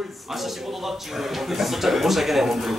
明日仕事だっちゅうのにそっちは申し訳ない本当に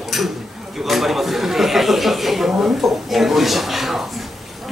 今日頑張りますよいやいやいやいや本当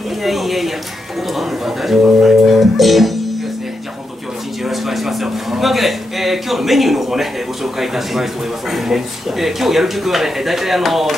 いやいやいや音なんのかな大丈夫かなですねじゃあ本当今日一日よろしくお願いしますよというわけで、えー、今日のメニューの方ねご紹介いたしますと思いますのでね、えー、今日やる曲はね大体あの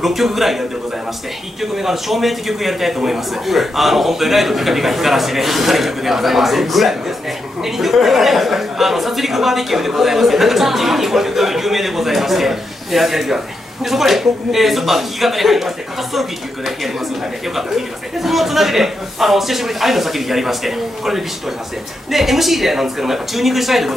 6曲ぐらいやるでございまして1曲目が照明って曲やりたいと思います。あの本当にライトピカピカ光らしてね光る曲でございます。ぐらいですねで2曲目がねあの殺戮バーベキューでございましてなんかちょっと地味にこの曲有名でございまして。でやりますねでそこで、えー、ちょっとあの弾き語り入りまして、カタストロフィーという曲でやりますので、ね、よかったら聴いてください。で、そのつなぎで、あの久しぶりに愛の先にやりまして、これでビシッとおりまして、で、MC でなんですけども、やっぱチューニングしたいでご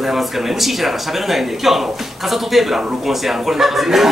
ざいますけども、MC しながら喋れないんで、今日はあの、カサットテープであの録音して、あの、これ流すんで、で、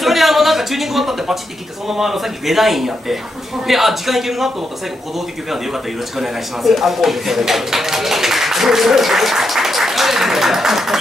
それであの、なんかチューニング終わったってパチって切って、そのままあの、さっきデザインやって、で、あ、時間いけるなと思ったら最後、鼓動的曲なんで、よかったらよろしくお願いします。アンコールです。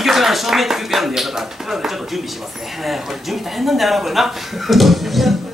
い曲は照明って曲やるんでよかったらちょっと準備しますね、これ準備大変なんだよなこれな。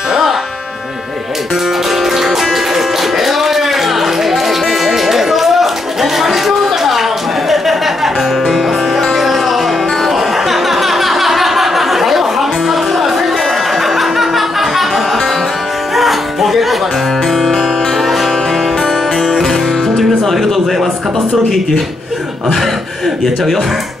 カタストロフ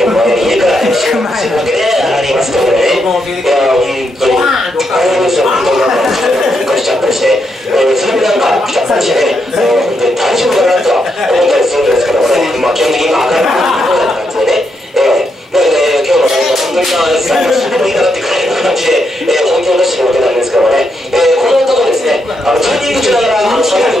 けども、ね、家から収録するわけでありますということでねいや本当にあれですよ本当になんかびっくりしちゃったりして、えー、それでなんか来たりしてね、えー、本当に大丈夫かなと思ったりするんですけどもね、まあ、基本的に今明るくこういう感じでね、えー、なので、今日の内容本当にまあ最後締めもいいかなってくらいの感じで、えー、本気を出してるわけなんですけどもね、えー、この男ですねあのチャーニングしながらあの喋る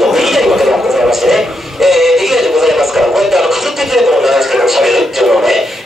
ことできないわけではございましてね、えー、できないでございますからこうやってあのカセットテープを流して喋るっていうのをね、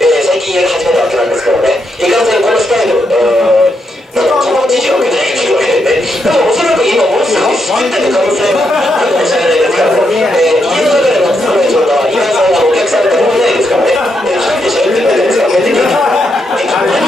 近やり始めたわけなんですけどね。いかんせんこのスタイル、えー、なんか友達じゃわけないっていうわけでねでもおそらく今ものすごい好きってる可能性があるかもしれないですから、えー、家の中での桜井翔太は今さんはお客さん誰もいないですからね、一人で喋ってるわけですからね。できない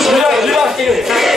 それは言わしてるですそ